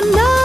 No.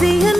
see you.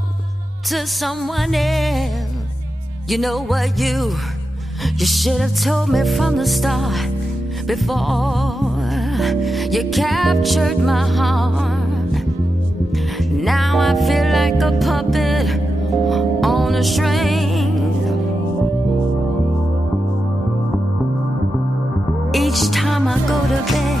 Each time I go to bed,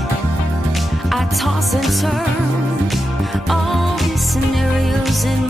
I toss and turn. All these scenarios in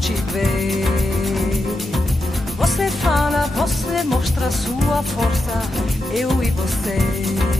te vê. Você fala, você mostra sua força, eu e você.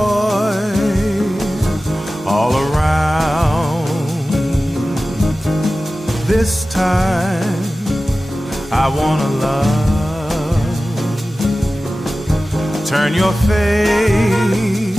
This time I wanna love. Turn your face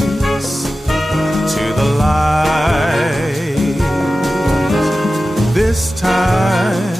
to the light. This time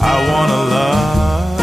I wanna love.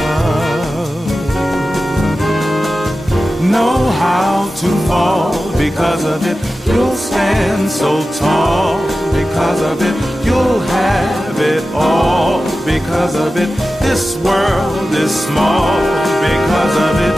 Know how to fall because of it. You'll stand so tall because of it. You'll have it all because of it. This world is small because of it.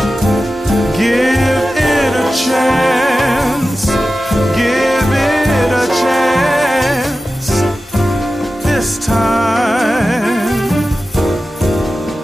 Give it a chance. Give it a chance. This time.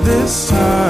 This time.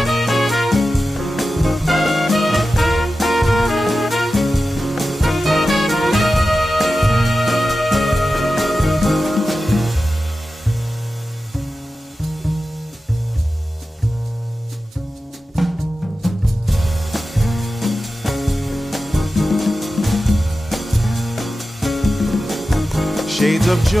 Shades of joy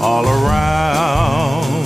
all around.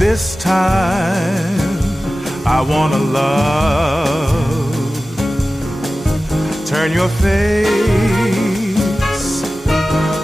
This time I wanna love. Turn your face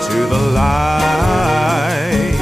to the light.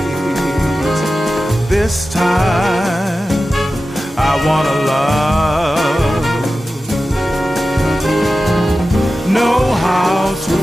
This time I wanna love.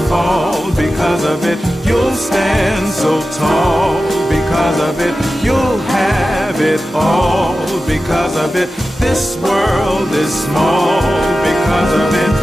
Fall because of it. You'll stand so tall because of it. You'll have it all because of it. This world is small because of it.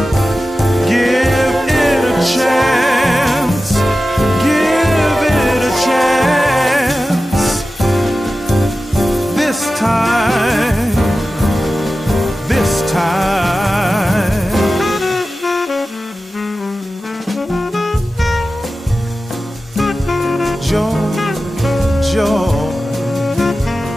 Give it a chance.